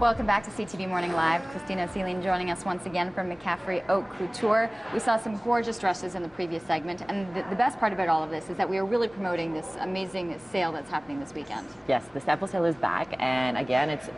Welcome back to CTV Morning Live. Christina Celine joining us once again from McCaffrey Haute Couture. We saw some gorgeous dresses in the previous segment, and the, the, best part about all of this is that we are really promoting this amazing sale that's happening this weekend. Yes, the sample sale is back, and again, it's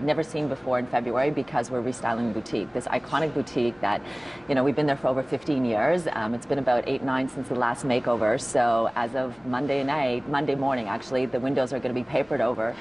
never seen before in February because we're restyling the boutique. This iconic boutique that, you know, we've been there for over 15 years. Um, it's been about eight, nine since the last makeover. So as of Monday night, Monday morning, actually, the windows are going to be papered over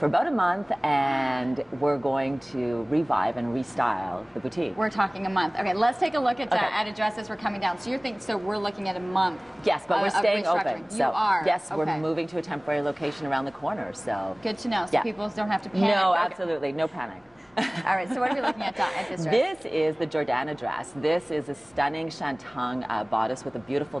for about a month, and we're going to revive and restyle the boutique. We're talking a month. Okay, let's take a look at, okay. uh, at addresses we're coming down. So you're thinking, so we're looking at a month. Yes, but we're staying open. So you are. Yes, okay. we're moving to a temporary location around the corner. So good to know. So yeah. people don't have to panic. No, absolutely, no panic. All right, so what are we looking at at this dress? This is the Jordana dress. This is a stunning shantung uh, bodice with a beautiful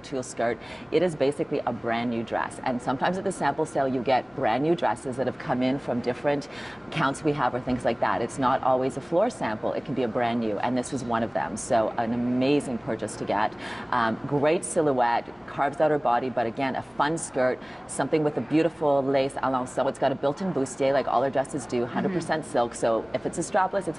tulle skirt. It is basically a brand new dress. And sometimes at the sample sale, you get brand new dresses that have come in from different counts we have or things like that. It's not always a floor sample. It can be a brand new, and this was one of them. So an amazing purchase to get. Um, great silhouette, carves out her body, but again, a fun skirt, something with a beautiful lace alençon. It's got a built-in bustier like all her dresses do, 100% mm -hmm. silk. So if it's a strapless, it's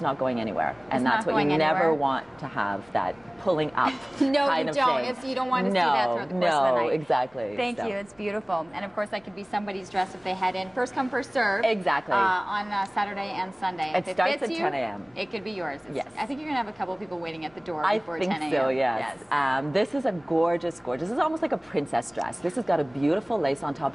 not going anywhere. And it's that's what you anywhere. never want to have that pulling up. no, kind you of don't. Thing. It's, you don't want to no, see that throughout the course no, of the night. exactly. Thank so. you. It's beautiful. And of course, that could be somebody's dress if they head in. First come, first serve. Exactly. Uh, on uh, Saturday and Sunday. It if starts at you, 10 a.m. It could be yours. It's, yes. I think you're going to have a couple of people waiting at the door I before 10 a.m. I think so, yes. yes. Um, this is a gorgeous, gorgeous. This is almost like a princess dress. This has got a beautiful lace on top.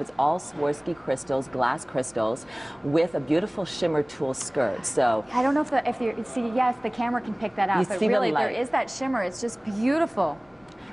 It's all Swarovski crystals, glass crystals, with a beautiful shimmer tulle skirt. So I don't know if the, if you see, yes, the camera can pick that up. You but really, the there is that shimmer. It's just beautiful.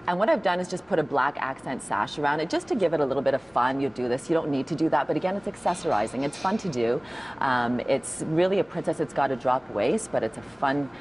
And what I've done is just put a black accent sash around it just to give it a little bit of fun. You do this, you don't need to do that, but again, it's accessorizing. It's fun to do. Um, it's really a princess. It's got a drop waist, but it's a fun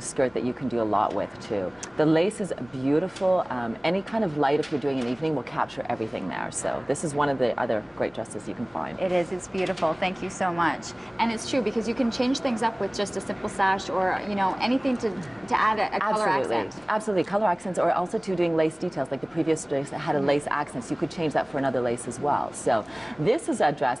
skirt that you can do a lot with too. The lace is beautiful. Um, any kind of light, if you're doing an evening, will capture everything there. So this is one of the other great dresses you can find. It is. It's beautiful. Thank you so much. And it's true because you can change things up with just a simple sash or you know anything to to add a, a color Absolutely. accent. Absolutely, color accents, or also to doing lace details. Like the previous dress that had a lace accent, so you could change that for another lace as well. So this is a dress.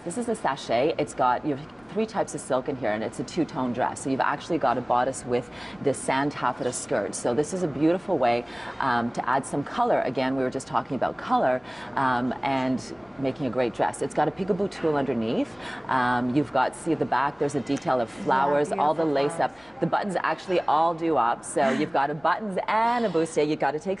This is a sachet. It's got you three types of silk in here, and it's a two-tone dress. So you've actually got a bodice with the sand taffeta skirt. So this is a beautiful way um, to add some color. Again, we were just talking about color um, and making a great dress. It's got a peekaboo tulle underneath. Um, you've got, see at the back, there's a detail of flowers, yeah, all the lace flowers. up. The buttons actually all do up. So you've got a buttons and a bustier. You've got to take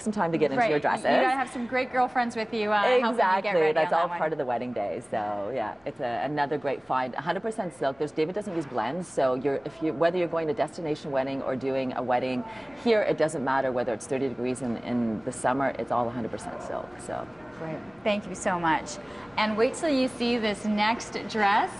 some time to get right. into your dresses. You got to have some great girlfriends with you. Uh, exactly. That's all that part of the wedding day. So yeah, it's a, another great find. 100% silk. There's David doesn't use blends, so you're if you whether you're going to destination wedding or doing a wedding here, it doesn't matter whether it's 30 degrees in, in the summer. It's all 100% silk. So great. Thank you so much. And wait till you see this next dress.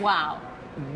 Wow.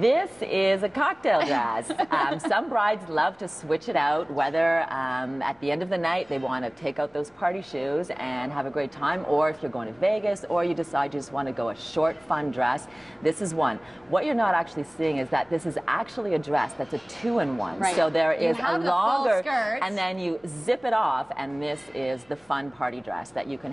This is a cocktail dress. um, some brides love to switch it out, whether um, at the end of the night they want to take out those party shoes and have a great time, or if you're going to Vegas, or you decide you just want to go a short, fun dress. This is one. What you're not actually seeing is that this is actually a dress that's a two-in-one. Right. So there is a longer, skirt. and then you zip it off, and this is the fun party dress that you can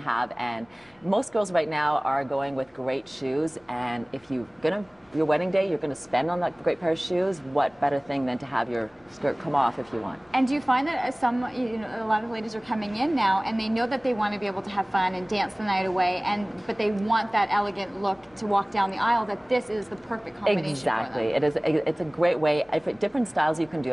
have. And most girls right now are going with great shoes, and if you're gonna your wedding day, you're going to spend on that great pair of shoes. What better thing than to have your skirt come off if you want? And do you find that uh, some, you know, a lot of ladies are coming in now, and they know that they want to be able to have fun and dance the night away, and but they want that elegant look to walk down the aisle. That this is the perfect combination. Exactly, it is. It's a great way. If different styles you can do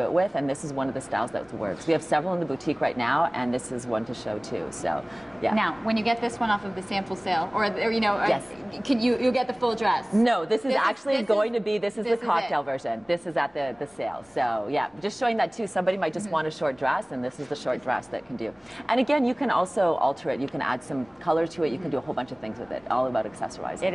it with, and this is one of the styles that works. We have several in the boutique right now, and this is one to show too. So, yeah. Now, when you get this one off of the sample sale, or, or you know, uh, yes. can you you get the full dress? No, this is this actually is, this going is, to be. This is this the cocktail is version. This is at the the sale. So yeah, just showing that too. Somebody might just mm -hmm. want a short dress, and this is the short dress that can do. And again, you can also alter it. You can add some color to it. You can do a whole bunch of things with it. All about accessorizing. It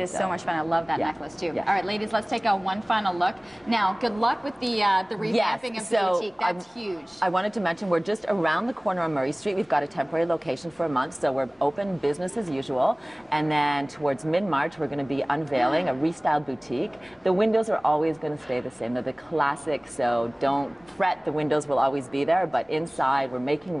is so, so much fun. I love that yeah. necklace too. Yeah. All right, ladies, let's take a one final look. Now, good luck with the uh, the revamping yes. of so the boutique. That's I'm, huge. I wanted to mention we're just around the corner on Murray Street. We've got a temporary location for a month, so we're open business as usual. And then towards mid March, we're going to be unveiling a restyled boutique. The windows are always going to stay the same. They're the classic, so don't fret. The windows will always be there, but inside we're making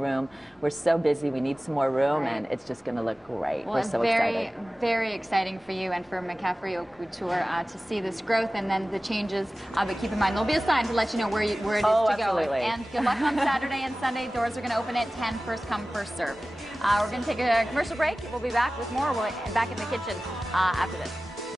room. We're so busy. We need some more room, right. and it's just going to look great. Well, we're so very, excited. Very exciting for you and for McCaffrey Couture uh, to see this growth and then the changes. Uh, but keep in mind, there'll be a sign to let you know where, you, where it is oh, to absolutely. go. And good luck on Saturday and Sunday. Doors are going to open at 10, first come, first serve. Uh, we're going to take a commercial break. We'll be back with more. We'll be back in the kitchen uh, after this.